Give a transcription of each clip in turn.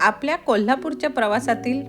आपल्या कोल्हापूरच्या प्रवासातील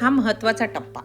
हा महत्त्वाचा टप्पा.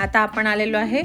आता आपण आलेलो आहे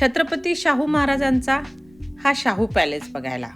छत्रपती शाहू महाराजांचा हा शाहू पॅलेस बघायला.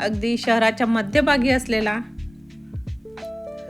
अगदी शहराच्या मध्यभागी असलेला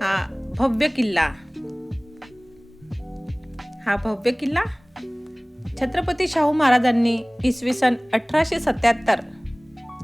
हा भव्य किल्ला. हा भव्य किल्ला छत्रपती शाहू महाराजांनी इसवी सन अठराशे सत्याहत्तर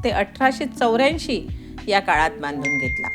ते अठराशे चौऱ्याऐंशी या काळात बांधून घेतला.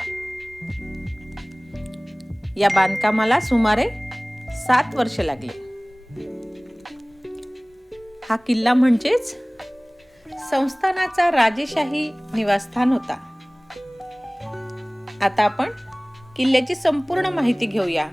या बांधकामाला सुमारे सात वर्ष लागली. हा किल्ला म्हणजेच संस्थानाचा राजेशाही निवासस्थान होता. आता आपण किल्ल्याची संपूर्ण माहिती घेऊया.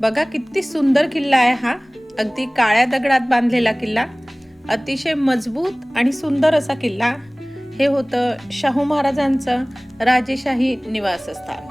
बघा किती सुंदर किल्ला आहे हा. अगदी काळ्या दगडात बांधलेला किल्ला. अतिशय मजबूत आणि सुंदर असा किल्ला. हे होतं शाहू महाराजांचं राजेशाही निवासस्थान.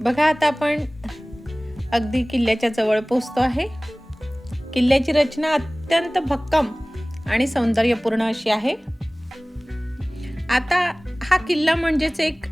बघा आता आपण अगदी किल्ल्याच्या जवळ पोचतो आहे. किल्ल्याची रचना अत्यंत भक्कम आणि सौंदर्यपूर्ण अशी आहे. आता हा किल्ला म्हणजेच एक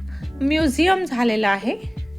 म्युझियम झालेला आहे.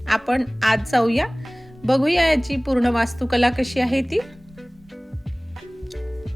आपण आज जाऊया. बघूया याची पूर्ण वास्तुकला कशी आहे ती.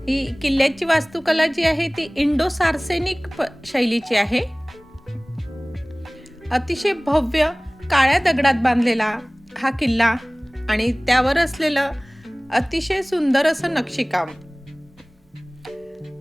ही किल्ल्याची वास्तुकला जी आहे ती इंडो सार्सेनिक शैलीची आहे. अतिशय भव्य काळ्या दगडात बांधलेला हा किल्ला आणि त्यावर असलेलं अतिशय सुंदर असं नक्षीकाम.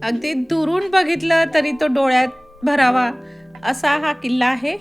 अगदी दुरून बघितलं तरी तो डोळ्यात भरावा असा हा किल्ला आहे.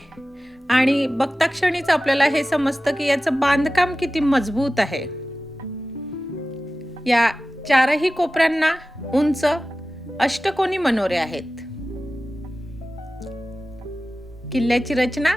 आणि बघता क्षणीच आपल्याला हे समजतं की याचं बांधकाम किती मजबूत आहे. या चारही कोपऱ्यांना उंच अष्टकोनी मनोरे आहेत. किल्ल्याची रचना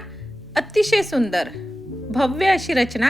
अतिशय सुंदर भव्य अशी रचना.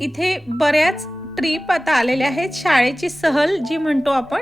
इथे बऱ्याच ट्रीप आता आलेल्या आहेत. शाळेची सहल जी म्हणतो आपण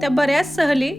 त्या बऱ्याच सहली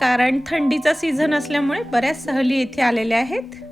कारण थंडीचा सीझन असल्यामुळे बऱ्याच सहली इथे आलेल्या आहेत.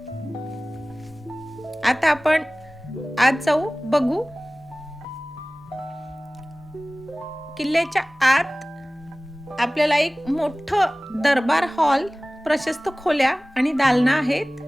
आता आपण आत जाऊ बघू. किल्ल्याच्या आत आपल्याला एक मोठं दरबार हॉल प्रशस्त खोल्या आणि दालना आहेत.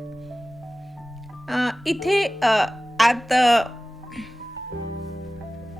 इथे आत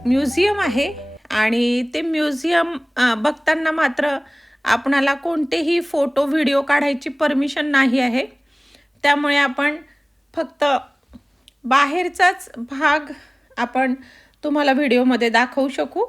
म्युझियम आहे आणि ते म्युझियम बघताना मात्र आपणाला कोणतेही फोटो व्हिडिओ काढायची परमिशन नाही आहे. त्यामुळे आपण फक्त बाहेरचाच भाग आपण तुम्हाला व्हिडिओमध्ये दाखवू शकू.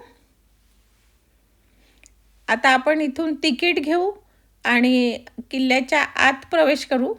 आता आपण इथून तिकीट घेऊ आणि किल्ल्याच्या आत प्रवेश करू.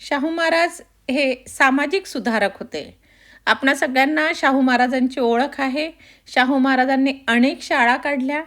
शाहू महाराज हे सामाजिक सुधारक होते. आपणा सगळ्यांना शाहू महाराजांची ओळख आहे. शाहू महाराजांनी अनेक शाळा काढल्या.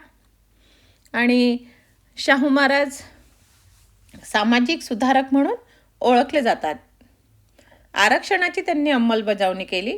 आणि शाहू महाराज सामाजिक सुधारक म्हणून ओळखले जातात. आरक्षणाची त्यांनी अंमलबजावणी केली.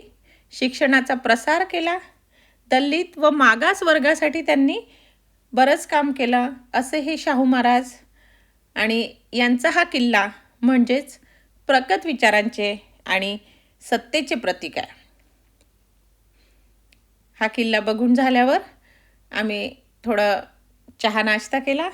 शिक्षणाचा प्रसार केला. दलित व मागास वर्गासाठी त्यांनी बरंच काम केलं असे हे शाहू महाराज. आणि यांचा हा किल्ला म्हणजेच प्रगत विचारांचे आणि सत्तेचे प्रतीक आहे हा किल्ला बघून झाल्यावर आम्ही थोडं चहा नाश्ता केला.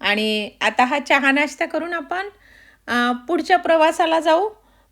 आणि आता हा चहा नाश्ता करून आपण पुढच्या प्रवासाला जाऊ.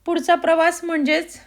पुढचा प्रवास म्हणजेच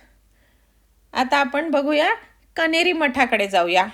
आता आपण बघूया कनेरी मठाकडे जाऊया.